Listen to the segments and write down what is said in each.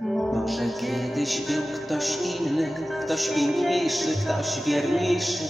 Może kiedyś był ktoś inny, ktoś piękniejszy, ktoś wierniejszy.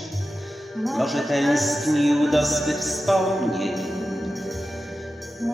Może tęsknił do swych wspomnień.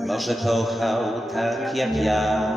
Może kochał tak jak ja.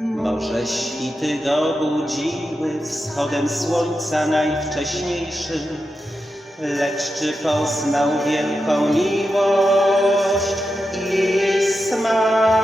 Może świty go budziły wschodem słońca najwcześniejszym, lecz czy poznał wielką miłość i smak?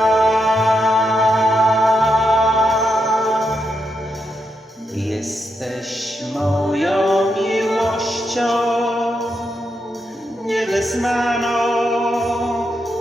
Niewyznaną,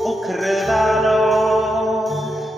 ukrywaną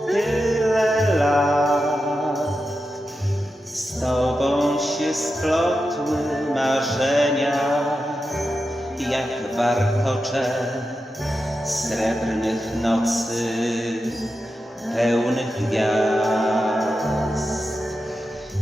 tyle lat. Z Tobą się splotły marzenia, jak warkocze srebrnych nocy, pełnych gwiazd.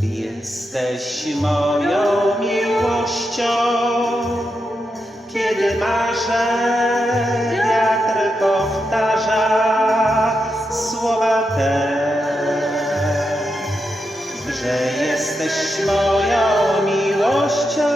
Jesteś moją miłością, marzę, wiatr powtarza słowa te, że jesteś moją miłością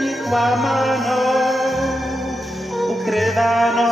niekłamaną, ukrywaną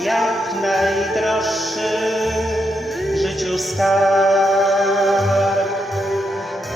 jak najdroższy w życiu skarb.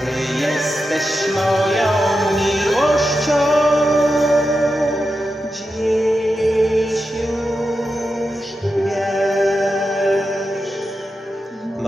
Ty jesteś moją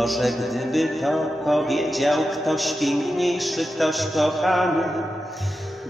Może gdyby to powiedział ktoś piękniejszy, ktoś kochany,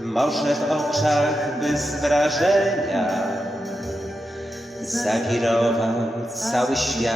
może w oczach by z wrażenia zawirował cały świat.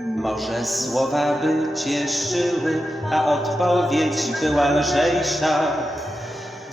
Może słowa by cieszyły, a odpowiedź była lżejsza,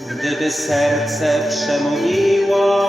gdyby serce przemówiło,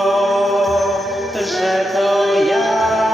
że to ja.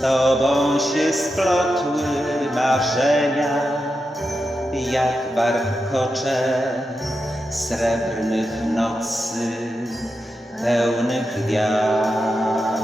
Z Tobą się splotły marzenia, jak warkocze srebrnych nocy, pełnych gwiazd.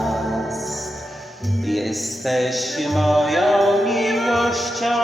Jesteś moją miłością,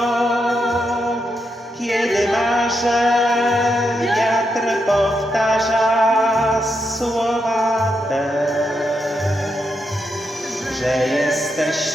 kiedy marzę,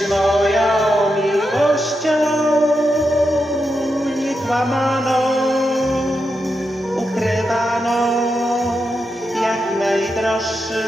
moją miłością niekłamaną, ukrywaną, jak najdroższy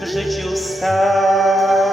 w życiu skarb.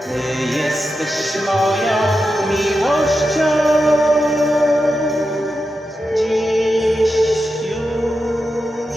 Ty jesteś moją miłością. dziś już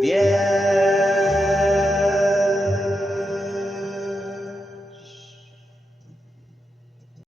wiem.